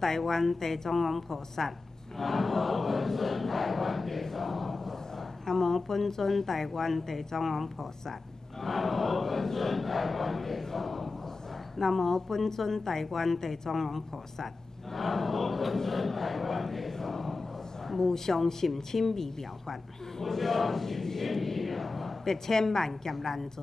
台湾地藏王菩萨。南无本尊台湾地藏王菩萨。南无本尊台湾地藏王菩萨。南无本尊台湾地藏王菩萨。南无本尊台湾地藏王菩萨。南无本尊台湾地藏王菩萨。无上甚深微妙法。无上甚深微妙法。百千万劫难遭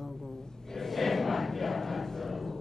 遇。百千万劫难遭遇。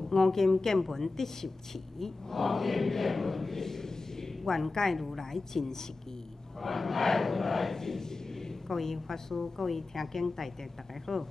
五金见闻得受持。五金见闻得受持。愿解如来真实义。愿解如来真实。各位法师、各位听经大德，大家好。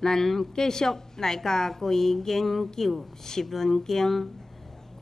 咱继续来甲各位研究《十轮经》，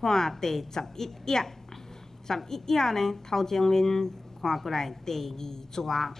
看第十一页。十一页呢，头前面看过来第二章。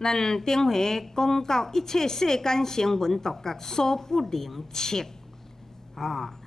咱顶回讲到一切世间声闻独觉所不能测，啊，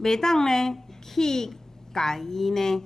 袂当呢去甲伊呢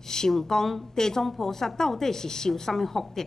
想讲地藏菩萨到底是受啥物福德，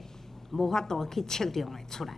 无法度去测量会出来。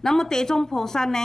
那么地藏菩萨呢，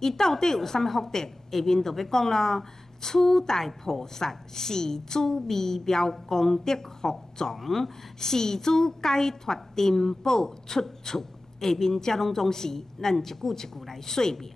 伊到底有啥物福德？下面就要讲啦。初代菩萨是诸微妙功德福藏，是诸解脱珍宝出处。下面这拢总是咱一句一句来说明。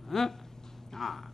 啊，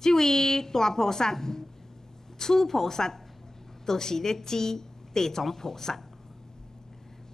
这位大菩萨，初菩萨，就是咧指地藏菩萨。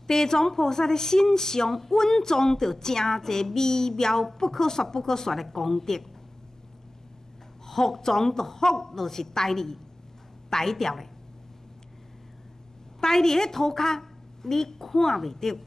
地藏菩萨的身上蕴藏着真侪微妙不可说、不可说的功德。福藏的福，就是呆伫呆掉嘞，呆伫迄涂骹，你看袂着。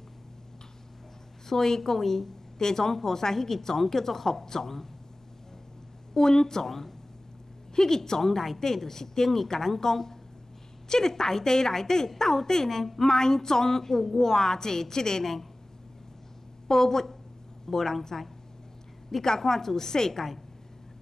所以各位，地藏菩萨迄个藏叫做服藏、蕴藏。迄个藏内底，就是等于甲咱讲，即个大地内底到底呢埋藏有偌济即个呢宝物，无人知。你甲看自世界。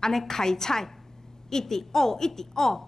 安尼开采，一直挖，一直挖，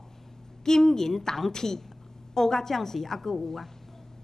金银铜铁，挖到这时还佫有啊，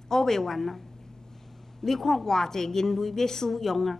挖袂完啊！你看偌济人类要使用啊，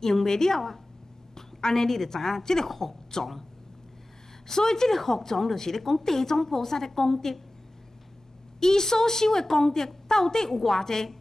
用袂了啊！安尼你就知影，即个服装。所以即个服装就是咧讲地藏菩萨的功德，伊所修的功德到底有偌济？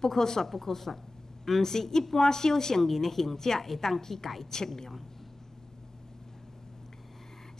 不可说，不可说，毋是一般小圣人的行者会当去甲伊测量。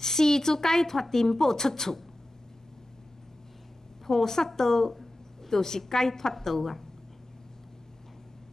是诸解脱珍宝出处，菩萨道就是解脱道啊，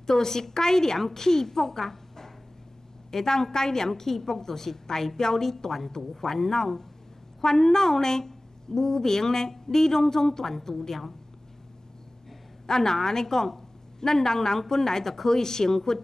就是解念起卜啊。会当解念起卜，就是代表你断除烦恼。烦恼呢，无明呢，你拢总断除了。啊，若安尼讲，咱人人本来就可以成佛，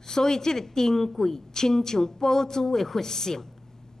所以即个珍贵，亲像宝珠的佛性。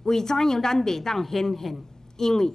为怎样咱袂当显现？因为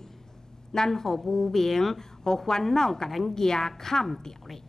咱互无明、互烦恼，甲咱压砍掉咧，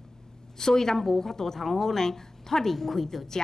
所以咱无法度通好呢脱离开着遮。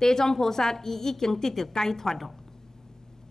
地藏菩萨伊已经得到解脱咯，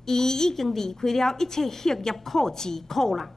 伊已经离开了一切黑业苦、之苦啦，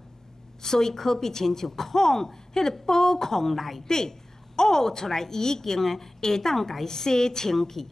所以可比亲像矿，迄个宝矿内底挖出来，已经诶会当甲伊洗清去。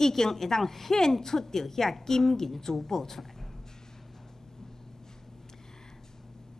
已经会当献出着遐金银珠宝出来。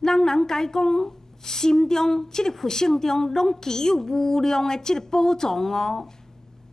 人人该讲，心中即个佛性中，拢具有无量的即个宝藏哦。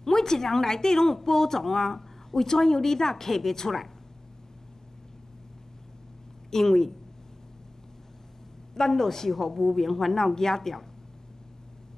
每一人内底拢有宝藏啊，为怎样你呾刻袂出来？因为咱就是互无明烦恼压掉，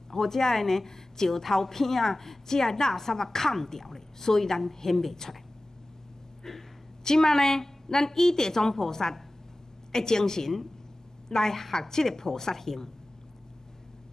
或者的呢？石头片啊，即个垃圾啊，砍掉咧，所以咱显袂出来。即卖呢，咱以地藏菩萨的精神来学即个菩萨行，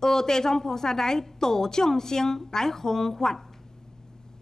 学地藏菩萨来度众生，来方法，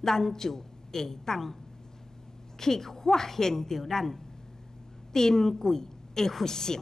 咱就会当去发现着咱珍贵的佛性、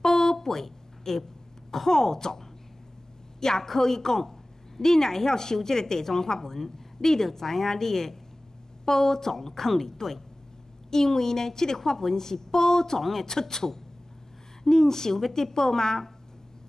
宝贝的库藏，也可以讲。你若会晓修即个地藏法门，你就知影你的宝藏藏伫底。因为呢，即个法门是宝藏的出处。恁想要得宝吗？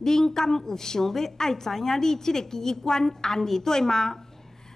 恁敢有想要爱知影你即个机关安伫底吗？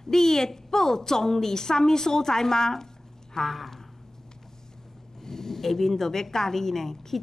你的宝藏伫啥物所在吗？哈，下面就要教你呢去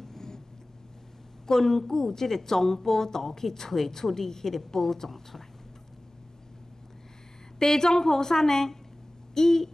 根据即个藏宝图去找出你迄个宝藏出来。地藏菩萨呢，伊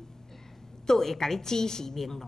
都会甲你指示明路。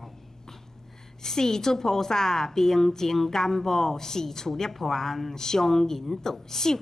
世尊菩萨平静干木，四处涅槃，相引导修。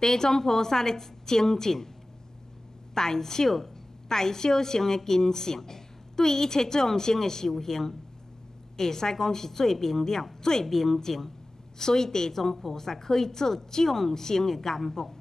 地藏菩萨的精进，大小大小乘的根性，对一切众生的修行，会使讲是最明了、最明净。所以地藏菩萨可以做众生的眼目。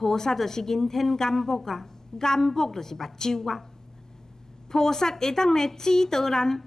菩萨就是人天眼目啊，眼目就是目睭啊。菩萨会当来指导咱，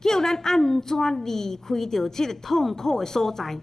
叫咱安怎离开着即个痛苦的所在，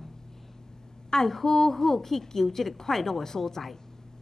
爱好好去求即个快乐的所在。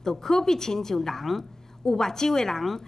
就可比亲像人有目睭的人，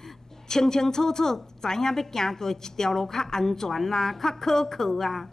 清清楚楚知影要行对一条路较安全啊，较可靠啊，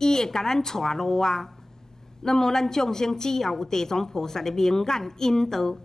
伊会甲咱带路啊。那么咱众生只要有地藏菩萨的明眼引导，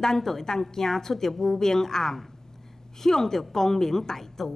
咱就会当行出着无明暗。向着光明大道，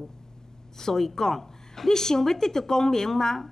所以讲，你想要得到光明吗？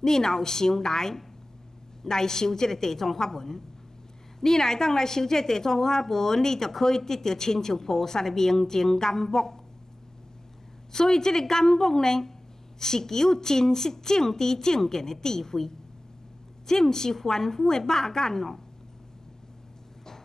你若有想来来修这个地藏法门，你来当来修这地藏法门，你就可以得到亲像菩萨的明净眼目。所以这个眼目呢，是具有真实正知正见的智慧，这毋是凡夫的肉眼哦。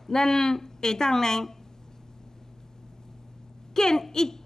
咱会当呢？见一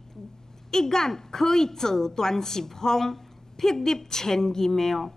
一眼可以阻断十方，霹雳千金的哦。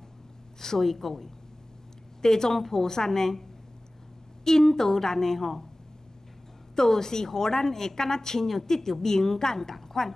所以各位，地藏菩萨呢，引导咱的吼，都是互咱会敢若亲像得着明眼共款，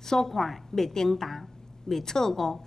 所看袂颠沓，袂错误，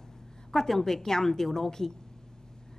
决定袂行毋着路去。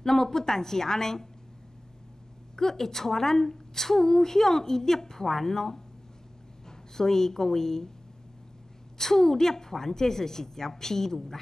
那么不但是安尼，佫会带咱趋向于涅槃咯。所以各位，处涅槃这就是一条披路啦。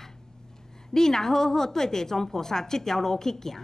你若好好对地藏菩萨这条路去行、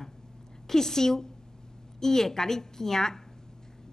去修，伊会甲你行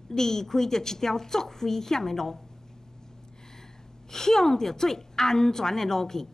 离开着一条足危险的路，向着最安全的路去。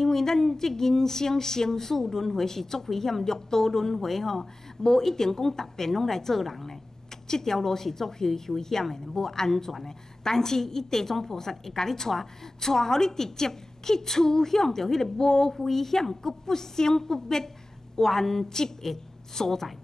因为咱这人生生死轮回是足危险，六道轮回吼，无一定讲逐遍拢来做人呢。即条路是足危危险的，无安全的。但是，伊地藏菩萨会甲你带，带互你直接去趋向着迄个无危险、佮不生不灭、原寂的所在。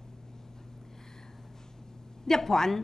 涅槃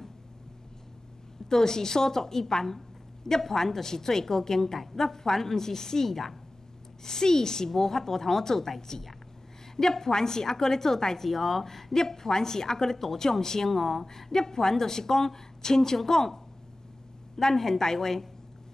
就是所作一般，涅槃就是最高境界。涅槃毋是死啦，死是无法度通做代志啊。涅槃是还阁咧做代志哦，涅槃是还阁咧度众生哦。涅槃就是讲，亲像讲。咱现代话，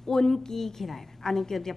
稳基起来，安尼叫涅槃。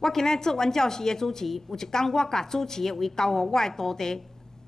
我今仔做完教师的主持，有一工我甲主持的位交互我的徒弟，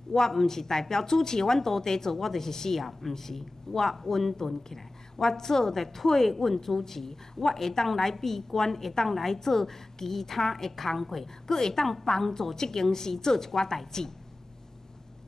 我毋是代表主持阮徒弟做，我就是死啊，毋是，我稳顿起来，我做的退运主持，我会当来闭关，会当来做其他的工课，佮会当帮助即间事做一寡代志。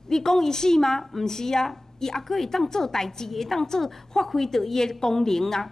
你讲伊死吗？毋是啊。伊还佫会当做代志，会当做发挥着伊的功能啊。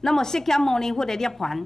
那么释迦牟尼佛的涅槃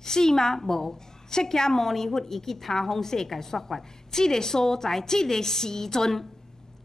是吗？无，释迦牟尼佛伊去他方世界说法，即个所在，即个时阵，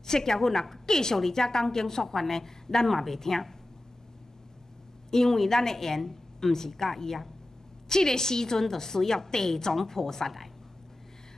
释迦佛若继续伫遮讲经说法呢，咱嘛袂听，因为咱的缘毋是甲伊啊。即个时阵就需要地藏菩萨来，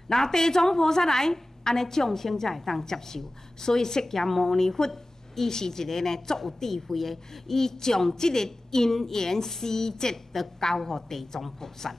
那地藏菩萨来。安尼众生才会当接受，所以释迦牟尼佛伊是一个呢足有智慧的，伊将即个因缘施节都交互地藏菩萨，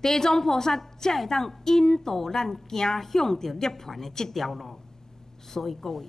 地藏菩萨才会当引导咱行向着涅槃的即条路。所以各位，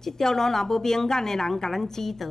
即条路若无敏感的人甲咱指导，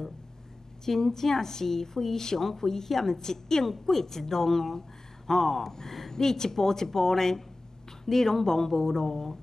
真正是非常危险的，一应过一浪哦。吼，你一步一步呢？你拢望无路，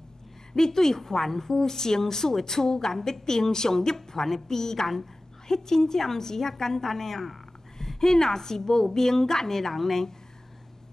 你对凡夫生死的处缘，要登上涅槃的彼岸，迄真正毋是遐简单诶啊！迄若是无敏感的人呢，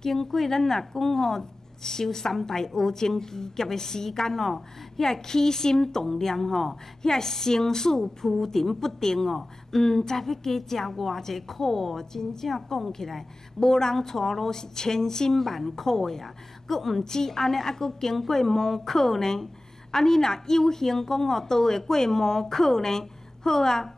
经过咱若讲吼，修三大阿僧祇劫的时间哦，遐起心动念吼，遐生死浮沉不定哦，毋知要加食偌济苦哦，真正讲起来，无人带路是千辛万苦的啊，佫毋止安尼，还佫经过磨考呢。啊，你若有幸讲哦，倒会过磨考呢？好啊，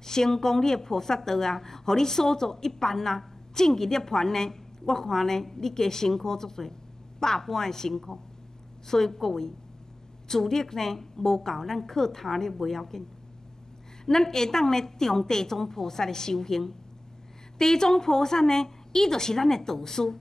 成功你的菩萨道啊，互你所做一半啊，正义涅槃呢？我看呢，你加辛苦足侪，百般的辛苦。所以各位，自力呢无够，咱靠他力袂要紧。咱下当呢，用地藏菩萨的修行。地藏菩萨呢，伊就是咱的导师。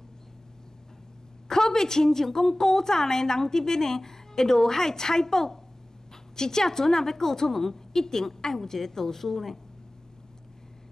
可比亲像讲古早呢，人伫边呢。会落海采宝，一只船啊要过出门，一定爱有一个导师呢。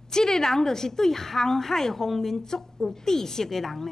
即个人就是对航海方面足有知识的人呢。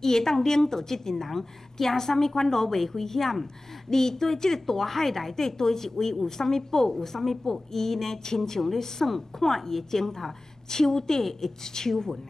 伊会当领导即阵人行啥物款路袂危险，而对即个大海内底对一位有啥物宝，有啥物宝，伊呢亲像咧算看伊的镜头手底的手份呢。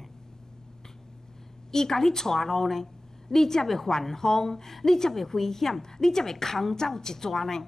伊甲你带路呢。你才会反风，你才会危险，你才会空走一抓呢。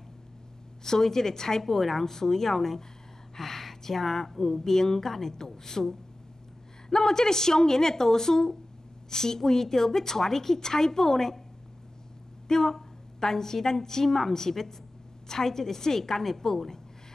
所以，这个采宝的人需要呢，啊，真有敏感的导师。那么，这个商人的导师是为着要带你去采宝呢，对无？但是，咱即嘛毋是要采这个世间的宝呢，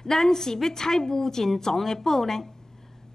咱是要采无尽藏的宝呢。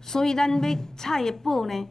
所以，咱要采的宝呢。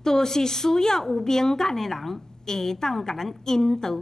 都是需要有敏感的人，会当甲咱引导，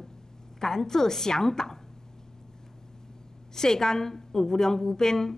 甲咱做向导。世间有量无边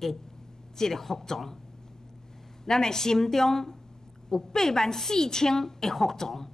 的即个福藏，咱的心中有八万四千的福藏，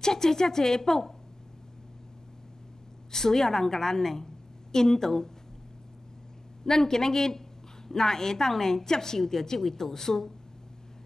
遮济遮济的宝，需要人甲咱呢引导。咱今日若会当呢接受着即位导师。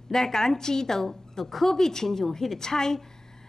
来甲咱指导，就可比亲像迄个采、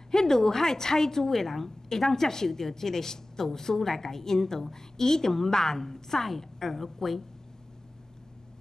迄落海采珠的人，会当接受到即个导师来甲伊引导，一定满载而归。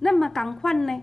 那么共款呢？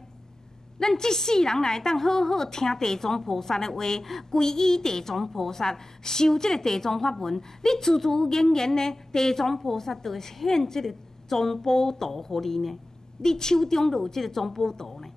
咱即世人来当好好听地藏菩萨的话，皈依地藏菩萨，修即个地藏法门，你自自然然呢，地藏菩萨就会显即个藏宝图互你呢。你手中就有即个藏宝图呢。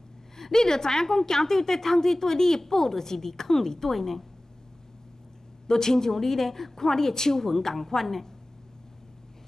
你著知影讲，行对底，通对底，你的宝就是伫藏伫底呢。就亲像你咧，看你的手痕共款呢，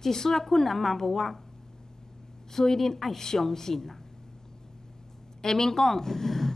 一丝仔困难嘛无啊。所以恁爱相信啦。下面讲，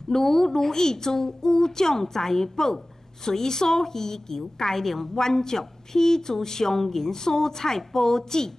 如如意珠、五种财宝，随所需求，皆能满足。譬如上人所采宝子，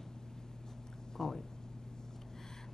各位，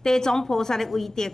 地藏菩萨的威德，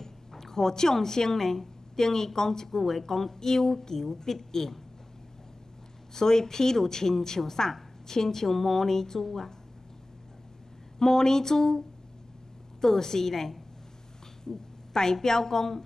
互众生呢？等于讲一句话，讲有求必应。所以，譬如亲像啥，亲像摩尼珠啊，摩尼珠就是呢，代表讲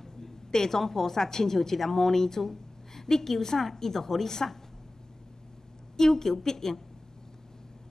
地藏菩萨亲像一粒摩尼珠，你求啥，伊就互你啥，有求必应，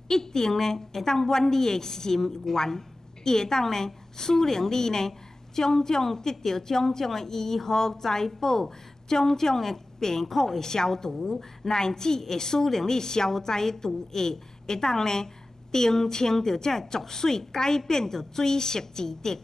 一定呢会当满你的心愿，伊会当呢使令你呢。种种得到种种的医福财宝，种种的病苦会消除，乃至会使令你消灾除厄，会当呢澄清着这浊水，改变着水色之德，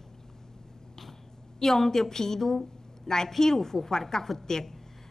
用着譬如来譬如佛法甲福德，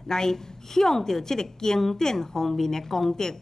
来向着即个经典方面的功德，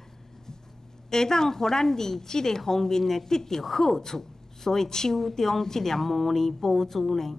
会当互咱伫即个方面呢得到好处。所以手中即粒摩尼宝珠呢？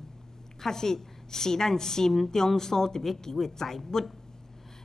确实是咱心中所特别求的财物，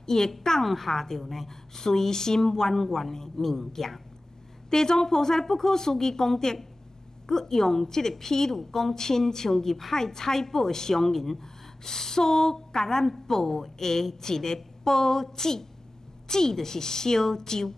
伊会降下着呢随心愿愿的物件。地藏菩萨不可思议功德，佮用即个譬如讲，亲像入海采宝的商人，所甲咱报的一个报纸，纸就是小舟。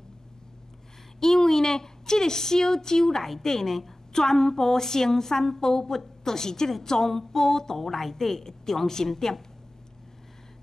因为呢，即个小舟内底呢，全部生产宝物。都是即个藏宝图内底的中心点。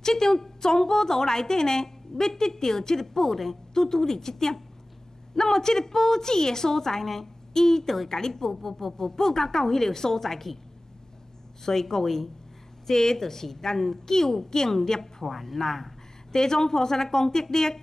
即张藏宝图内底呢，要得到即个宝呢，拄拄伫即点。那么即个宝子的所在呢，伊就会甲你报报报报报到到迄个所在去。所以各位，这就是咱究竟涅槃啦。地藏菩萨的功德力，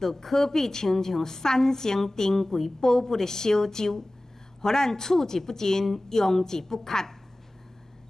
就可比亲像三生珍贵宝物的小舟，互咱处之不尽，用之不竭。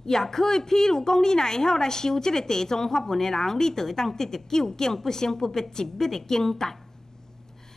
也可以，譬如讲，你若会晓来修即个地藏法门的人，你就会当得到究竟不生不灭、寂灭的境界。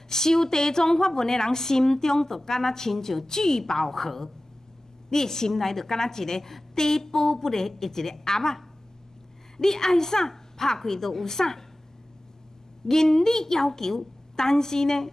修地藏法门的人，心中就敢若亲像聚宝盒，你心内就敢若一个地宝物的一个盒仔。你爱啥，拍开就有啥，任你要求。但是呢，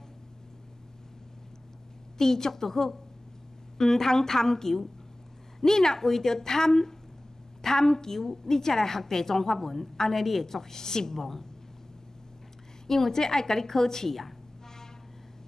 知足就好，毋通贪求。你若为着贪，贪求，你才来学地藏法门，安尼你会作失望。因为这爱甲你考试啊。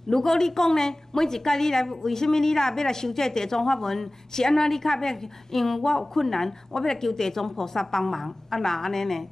如果你讲呢，每一届你来，为什物你若要来修这地藏法门？是安怎你较要？因为我有困难，我要来求地藏菩萨帮忙。啊，若安尼呢？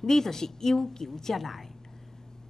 你就是有求则来。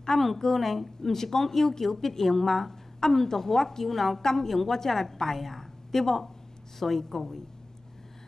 啊，毋过呢，毋是讲有求必应吗？啊，毋着互我求，然后敢用我才来拜啊，对无？所以各位。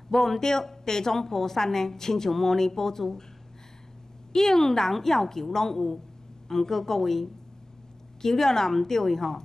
无毋对，地藏菩萨呢，亲像摩尼宝珠，应人要求拢有。毋过各位，求了若毋对伊吼，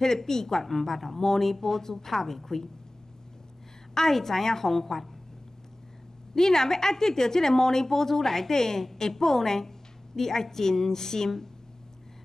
迄个秘诀毋捌哦，摩尼宝珠拍袂开。爱知影方法，你若要爱得到即个摩尼宝珠内底的宝呢，你爱真心，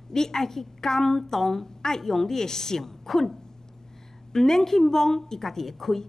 你爱去感动，爱用你的诚恳，毋免去妄伊家己会开。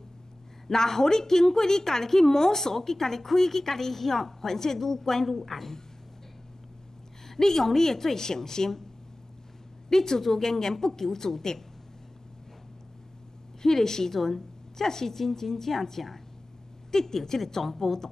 那互你经过你家己去摸索，去家己开，去家己向，凡事愈关愈暗。你用你的最诚心，你自自然然不求自得，迄个时阵才是真真正正得到即个藏宝道。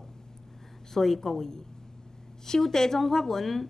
所以各位，修地藏法门，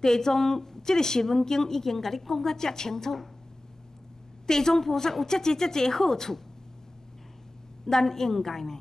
地藏即个十文经已经甲你讲甲遮清楚，地藏菩萨有遮济遮济好处。咱应该呢，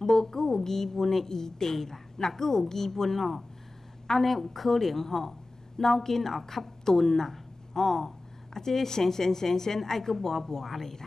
无阁有疑问的余地啦。若阁有疑问吼，安尼有可能吼，脑筋也较钝啦，吼。啊，这生生生生爱阁磨磨咧啦，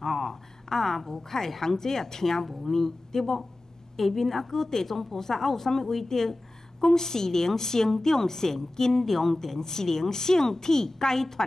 吼。啊，无较会行者也听无呢，对无？下面啊，阁地藏菩萨啊，有啥物威德？讲是能生长善根良田，是能圣体解脱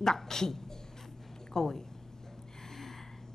恶气，各位。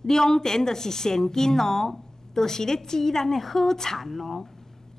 良田就是善根哦，就是咧积咱的好田哦。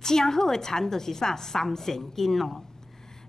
正好的田就是啥？三善根哦。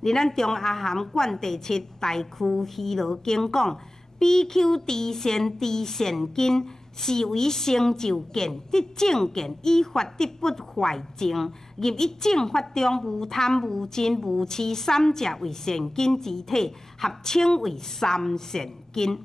伫咱中阿含卷第七大区希罗经讲：比丘知善知善根，是为成就见得正见，以法得不坏正，入一正法中，无贪无嗔无痴三者为善根之体，合称为三善根。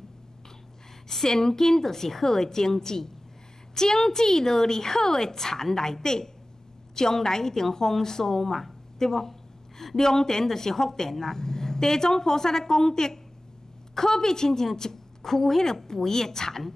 善根就是好的种子，种子落入好的田内底，将来一定丰收嘛，对无？良田就是福田啦。地藏菩萨的功德，可比亲像一区迄个肥的田，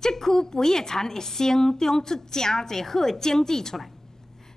即区肥的田会生长出真济好的种子出来。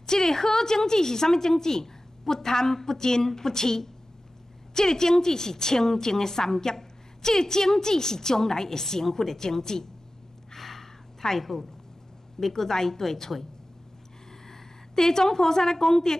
即个好种子是啥物种子？不贪不嗔不痴，即个种子是清净的三业。这个种子是将来会成佛的种子，太好了！要搁再对找。地藏菩萨的功德，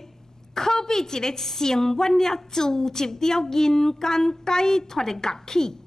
可比一个成完了、自集了人间解脱的乐器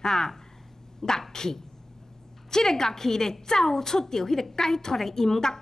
啊！乐器，这个乐器咧，奏出着迄个解脱的音乐，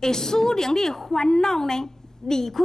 会使令你烦恼呢离开。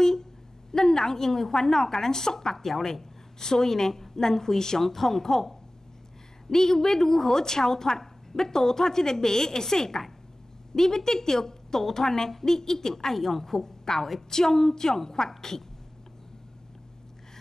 咱人因为烦恼，甲咱束缚掉咧。所以呢，咱非常痛苦。你要如何超脱？要逃脱这个迷的世界？你要得到逃脱呢？你一定爱用佛教的种种法器。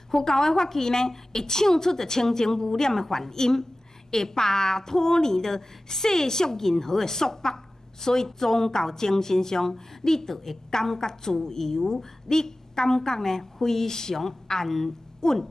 佛教的法器呢，会唱出着清净无染的梵音，会摆脱你的世俗任何的束缚。所以宗教精神上，你就会感觉自由，你感觉呢非常安稳。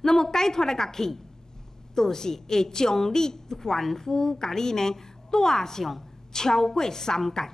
那么解脱的乐器，就是会将你凡夫甲你呢带上超过三界，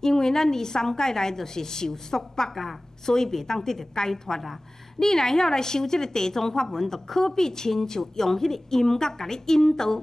因为咱离三界来就是受束缚啊，所以袂当得到解脱啊。你若晓来修这个地藏法门，就可比亲像用迄个音乐甲你引导，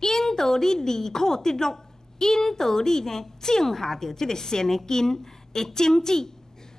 引导你离苦得乐，引导你呢种下着这个善的根的种子，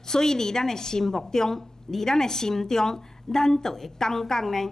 所以伫咱的心目中。伫咱的心中，咱就会感觉呢，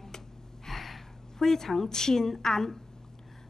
非常清安。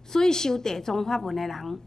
所以修地藏法门的人，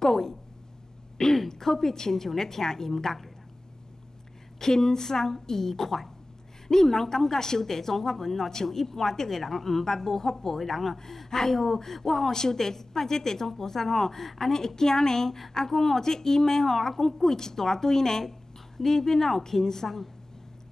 各位，可比亲像咧听音乐，轻松愉快。你毋通感觉修地藏法门哦，像一般的个人，毋捌无福报的人啊。哎哟，我吼修地拜这地藏菩萨吼，安尼会惊呢。啊，讲哦，这阴的吼，啊，讲鬼一大堆呢。你变哪有轻松？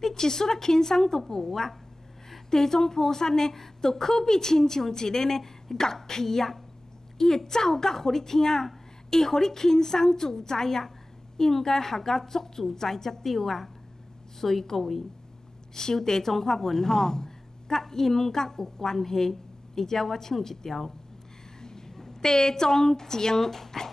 你一丝仔轻松都无啊！地藏菩萨呢，就可比亲像一个呢乐器啊，伊会奏甲互你听，会互你轻松自在啊，应该学甲足自在才对啊。所以各位，修地藏法门吼，甲音乐有关系。而且我唱一条地藏情，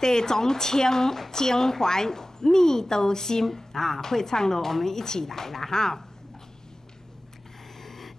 地藏情情怀密道心啊，会唱咯，我们一起来啦哈！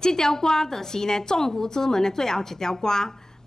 这条歌就是呢，众福之门的最后一条歌，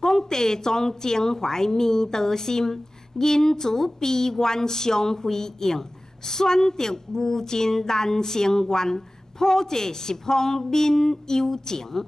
讲地藏情怀弥陀心，因慈悲愿相辉映，选择无尽难成愿，普济十方民有情，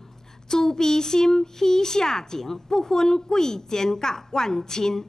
慈悲心喜舍情，不分贵贱甲万亲，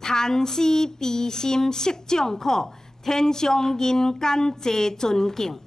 贪施悲心释众苦，天上人间皆尊敬，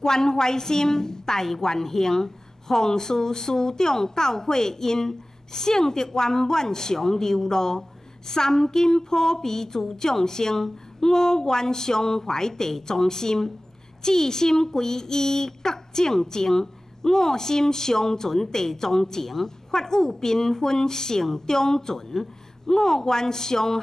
关怀心大愿行。奉事师长教诲因，圣德圆满常流露。三金普庇诸众生，我愿常怀地藏心。至心归依觉正正，我心常存地藏情。法雨缤纷成中存，我愿常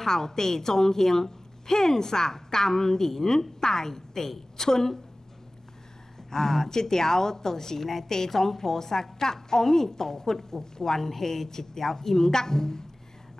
效地藏行，遍洒甘霖大地春。啊，即条就是呢，地藏菩萨甲阿弥陀佛有关系一条音乐。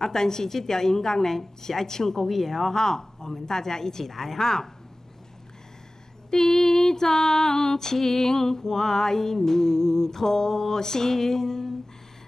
啊，但是这条音乐呢是爱唱国语的哦，哈，我们大家一起来哈。地藏情怀弥陀心，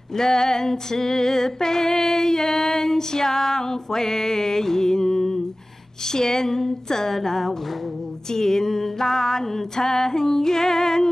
仁慈悲愿相辉映。现则那无尽难成愿，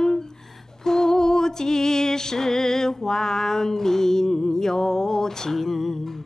普济十方民有情，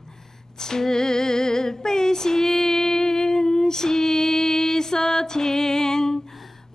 慈悲心喜舍亲，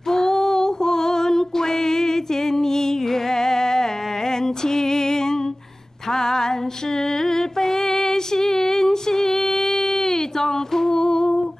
不分贵贱你冤亲，贪是悲心喜中苦。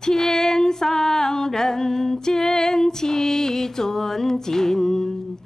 天上人间齐尊敬，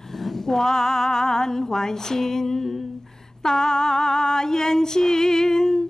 关怀心，大愿心，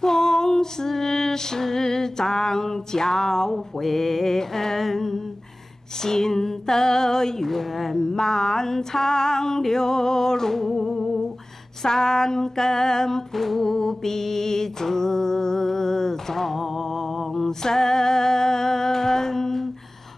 奉事师长教诲恩，心得圆满长流露。三根普庇自众生，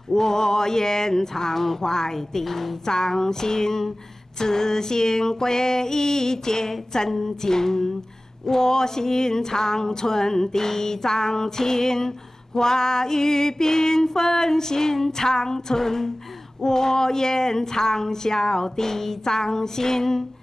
我愿常怀地藏心，自心皈依皆真经。我心常存地藏情，花雨缤纷心常存。我愿常效地藏心。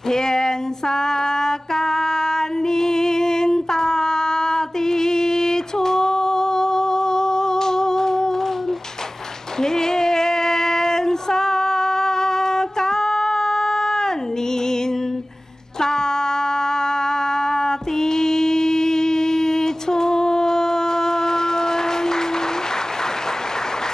天沙甘霖大地春，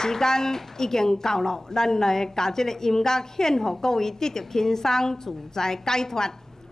时间。已经到了，咱来把这个音乐献给各位，得到轻松自在解脱，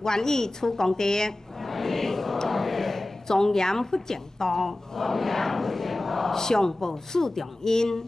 愿意出功德。庄严不净土，上报四重因，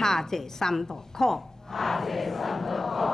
下济三途苦。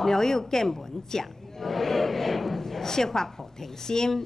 了有见闻者，设法菩提心，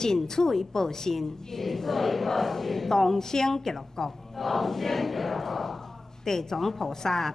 尽处报身，同生极乐国。地藏菩萨。